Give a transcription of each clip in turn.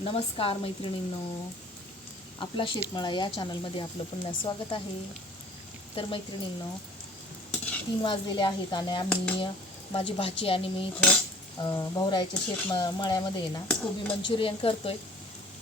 नमस्कार मैत्रिणींनो. आपला शेतमाळा या चॅनलमध्ये आपलं पुन्हा स्वागत आहे. तर मैत्रिणींनो तीन वाजलेले आहेत आणि आम्ही माझी भाची आणि मी इथं भवरायच्या भाऊरायच्या शेत मळ्यामध्ये आहे ना कोबी मंचुरियन करतोय.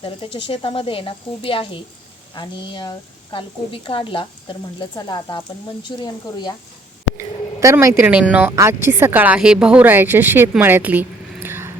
तर त्याच्या शेतामध्ये आहे ना कोबी आहे. आणि काल कोबी काढला तर म्हटलं चला आता आपण मंचुरियन करूया. तर मैत्रिणींनो आजची सकाळ आहे भाऊरायाच्या शेतमळ्यातली.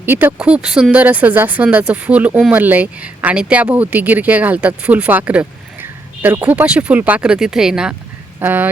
इथं खूप सुंदर असं जास्वंदाचं फूल आहे आणि त्याभोवती गिरक्या घालतात फुलपाखरं तर खूप अशी फुलपाखरं तिथे आहे ना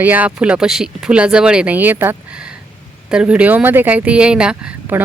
या फुलापाशी फुलाजवळ आहे ना येतात. तर व्हिडिओमध्ये काही ते येईना पण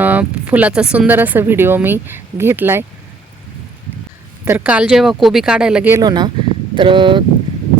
फुलाचा सुंदर असा व्हिडिओ मी घेतला आहे तर काल जेव्हा कोबी काढायला गेलो ना तर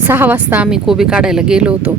सहा वाजता आम्ही कोबी काढायला गेलो होतो.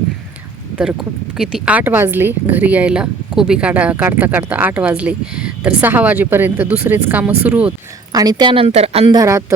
तर खूप किती आठ वाजले घरी यायला. कोबी काढा काढता काढता आठ वाजले. तर सहा वाजेपर्यंत दुसरेच कामं सुरू होत. आणि त्यानंतर अंधारात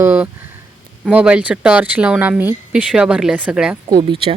मोबाईलचं टॉर्च लावून आम्ही पिशव्या भरल्या सगळ्या कोबीच्या.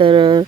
तर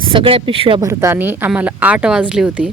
सगळ्या पिशव्या भरताना आम्हाला आठ वाजले होते.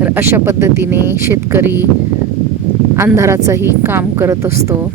तर अशा पद्धतीने शेतकरी अंधाराचंही काम करत असतो.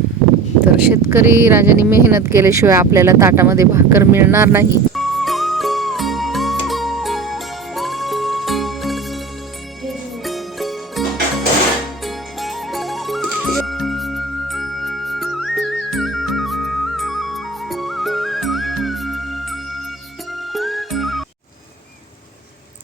तर शेतकरी राजाने मेहनत केल्याशिवाय आपल्याला ताटामध्ये भाकर मिळणार नाही.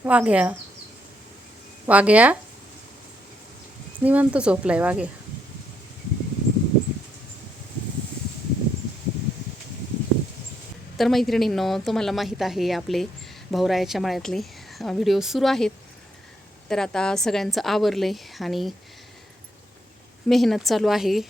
वाघ्या. वाघ्या? निवांत झोपलाय वाघ्या. तर मैत्रिणींनो तुम्हाला माहीत आहे आपले भाऊरायाच्या माळ्यातले व्हिडिओ सुरू आहेत. तर आता सगळ्यांचं आवरलं आहे आणि मेहनत चालू आहे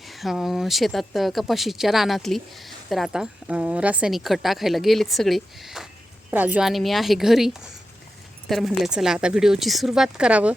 शेतात कपाशीच्या रानातली. तर आता रासायनिक खत टाकायला गेलेत सगळे. प्राजू आणि मी आहे घरी. तर म्हटलं चला आता व्हिडिओची सुरुवात करावं.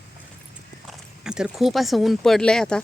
तर खूप असं ऊन पडलं आहे आता.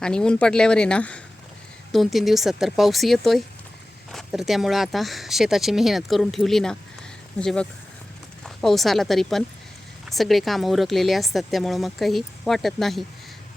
आणि ऊन पडल्यावर आहे ना दोन तीन दिवसात तर पाऊस येतो आहे तर त्यामुळं आता शेताची मेहनत करून ठेवली ना. म्हणजे बघ पाऊस आला तरी पण सगळे कामं उरकलेले असतात त्यामुळं मग काही वाटत नाही.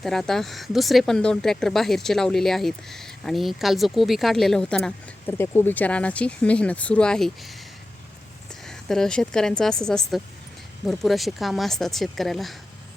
तर आता दुसरे पण दोन ट्रॅक्टर बाहेरचे लावलेले आहेत. आणि काल जो कोबी काढलेला होता ना तर त्या कोबीच्या रानाची मेहनत सुरू आहे. तर शेतकऱ्यांचं असंच असतं. भरपूर असे कामं असतात शेतकऱ्याला.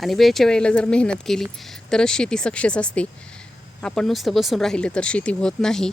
आणि वेळच्या वेळेला जर मेहनत केली तरच शेती सक्सेस असते. आपण नुसतं बसून राहिले तर शेती होत नाही.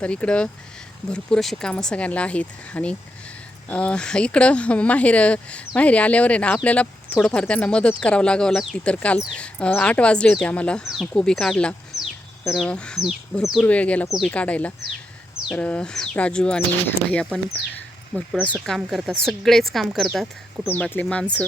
तर इकडं भरपूर असे कामं सगळ्यांना आहेत. आणि इकडं माहेर माहेरी आल्यावर आहे ना आपल्याला थोडंफार त्यांना मदत करावं लागावं लागती. तर काल आठ वाजले होते आम्हाला कोबी काढला. तर भरपूर वेळ गेला कोबी काढायला. तर राजू आणि भैया पण भरपूर असं काम करतात. सगळेच काम करतात कुटुंबातले माणसं.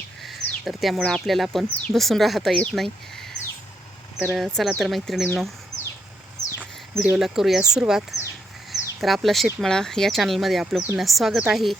तर त्यामुळं आपल्याला पण बसून राहता येत नाही. तर चला तर मैत्रिणींनो व्हिडिओला करूया सुरुवात. तर आपला शेतमाळा या चॅनलमध्ये आपलं पुन्हा स्वागत आहे.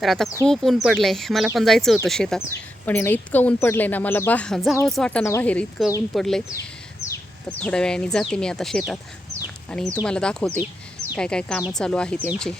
तर आता खूप ऊन पडलं आहे मला पण जायचं होतं शेतात. पण आहे ना इतकं ऊन पडलं आहे ना मला बा जावंच वाटाणं बाहेर. इतकं ऊन पडलं आहे तर थोड्या वेळाने जाते मी आता शेतात. आणि तुम्हाला दाखवते काय काय कामं चालू आहेत यांचे.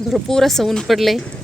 भरपूर असं ऊन पडलं आहे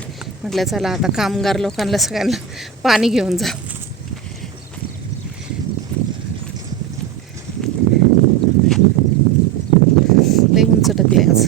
म्हटलं चला आता कामगार लोकांना सगळ्यांना पाणी घेऊन जा. लई उंच टकले आज.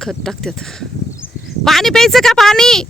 खत टाकतात. पाणी प्यायचं का पाणी?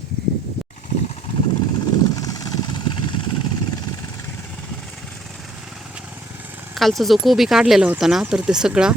कालचा जो कोबी काढलेला होता ना तर ते सगळा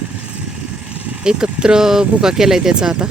एकत्र फुगा केला आहे त्याचा आता.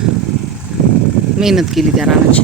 मेहनत केली त्या रानाची.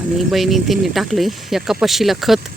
आणि बहिणी त्यांनी टाकले या कपाशीला खत.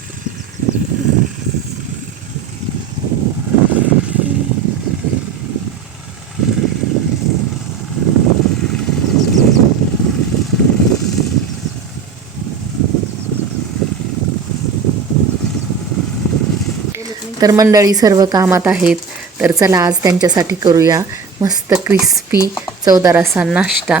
तर मंडळी सर्व कामात आहेत. तर चला आज त्यांच्यासाठी करूया मस्त क्रिस्पी चवदार असा नाश्ता.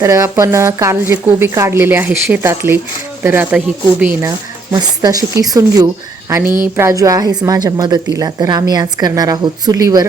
तर आपण काल जे कोबी काढलेले आहे शेतातले तर आता ही कोबी ना मस्त अशी किसून घेऊ. आणि प्राजू आहेच माझ्या मदतीला तर आम्ही आज करणार आहोत चुलीवर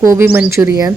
कोबी मंचुरियन.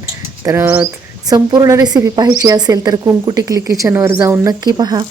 तर संपूर्ण रेसिपी पाहायची असेल तर कुंकू टिकली किचनवर जाऊन नक्की पहा.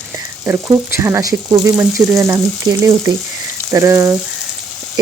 तर खूप छान असे कोबी मंचुरियन आम्ही केले होते. तर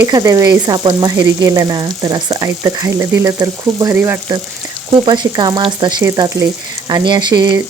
एखाद्या वेळेस आपण माहेरी गेलं ना तर असं आयतं खायला दिलं तर खूप भारी वाटतं. खूप असे कामं असतात शेतातले आणि असे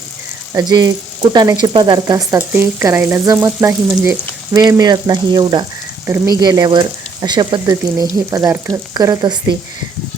जे कुटाण्याचे पदार्थ असतात ते करायला जमत नाही म्हणजे वेळ मिळत नाही एवढा. तर मी गेल्यावर अशा पद्धतीने हे पदार्थ करत असते.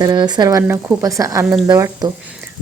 तर सर्वांना खूप असा आनंद वाटतो.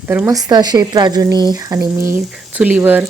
तर मस्त असे प्राजूनी आणि मी चुलीवर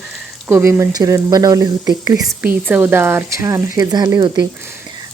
कोबी मंचुरियन बनवले होते. क्रिस्पी चवदार छान असे झाले होते.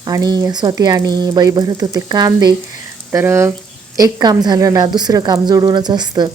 आणि स्वाती आणि बाई भरत होते कांदे. तर एक काम झालं ना दुसरं काम जोडूनच असतं.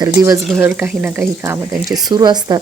तर दिवसभर काही ना काही कामं त्यांचे सुरू असतात.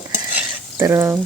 तर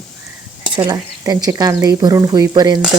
चला त्यांचे कांदे भरून होईपर्यंत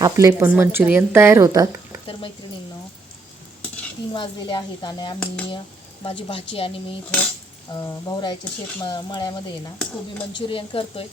आपले पण मंचुरियन तयार होतात. तर मैत्रिणींनो तीन वाजलेले आहेत आणि आम्ही माझी भाची आणि मी इथं अं, शेत म मळ्यामध्ये आहे ना कोबी मंचुरियन करतोय.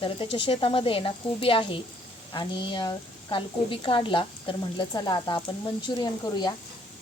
तर त्याच्या शेतामध्ये आहे ना कोबी आहे. आणि काल कोबी काढला तर म्हटलं चला आता आपण मंचुरियन करूया.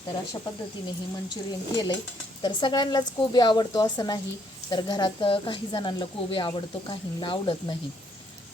तर अशा पद्धतीने हे मंचुरियन केलंय. तर सगळ्यांनाच कोबी आवडतो असं नाही तर घरात काही जणांना कोबी आवडतो काहींना आवडत नाही.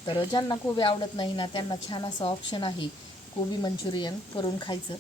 तर ज्यांना कोबी आवडत नाही ना त्यांना छान असं ऑप्शन आहे कोबी मंचुरियन करून खायचं.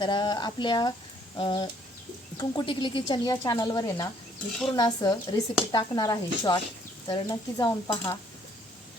तर आपल्या कुंकुटिकली कुंकू टिकली किचन या चॅनलवर आहे ना मी पूर्ण असं रेसिपी टाकणार आहे शॉर्ट तर नक्की जाऊन पहा.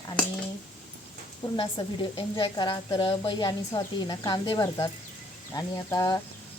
आणि पूर्ण असं व्हिडिओ एन्जॉय करा. तर बाई आणि स्वाती ना कांदे भरतात. आणि आता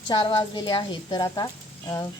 चार वाजलेले आहेत. तर आता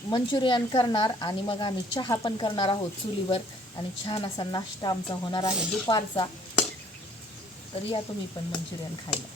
मंचुरियन करणार आणि मग आम्ही चहा पण करणार आहोत चुलीवर. आणि छान असा नाश्ता आमचा होणार आहे दुपारचा. तर या तुम्ही पण मंचुरियन खायला.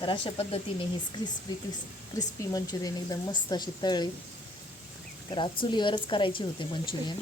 तर अशा पद्धतीने हे क्रिस्पी क्रिस क्रिस्पी मंचुरियन एकदम मस्त असे तळली. तर आज चुलीवरच करायचे होते मंचुरियन.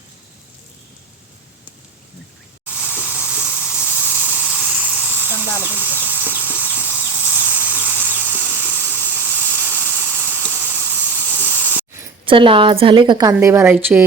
चांगला आला पाहिजे. चला झाले का कांदे भरायचे?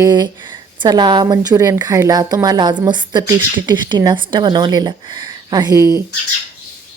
चला मंचुरियन खायला. तुम्हाला आज मस्त टेस्टी टेस्टी नाश्ता बनवलेला आहे.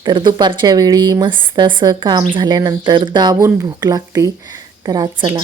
तर दुपारच्या वेळी मस्त असं काम झाल्यानंतर दाबून भूक लागते. तर आज चला.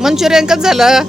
मंचुरियन कसं झालं?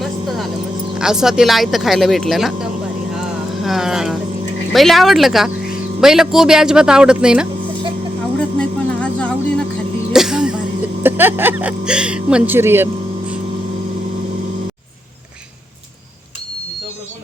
मस्त झालं मस्त. आज स्वतःला आयतं खायला भेटलं ना? एकदम भारी. हा हा. बैला आवडलं का? बैला कोबी अजिबात आवडत नाही ना? आवडत नाही पण आज आवडीनं खाल्ली एकदम भारी. मंचुरियन.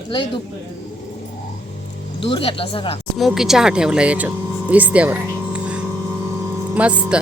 लय दूर घेतला सगळा. स्मोकी चहा ठेवला याच्यात विस्त्यावर. मस्त.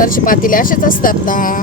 चुलीवरचे पातेले असेच असतात ना.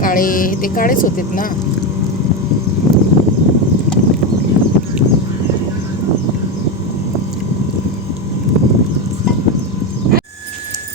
काळे ते काळेच होतेत ना.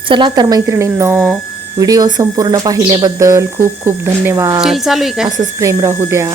चला तर मैत्रिणींनो व्हिडिओ संपूर्ण पाहिल्याबद्दल खूप खूप धन्यवाद. चालू असंच प्रेम राहू द्या.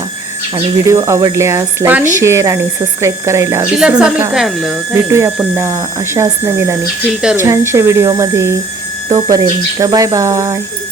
आणि व्हिडिओ आवडल्यास? लाईक शेअर आणि सबस्क्राईब करायला विसरू नका. भेटूया पुन्हा अशाच नवीन आणि फिल्टर छानशा व्हिडिओमध्ये. तोपर्यंत बाय बाय.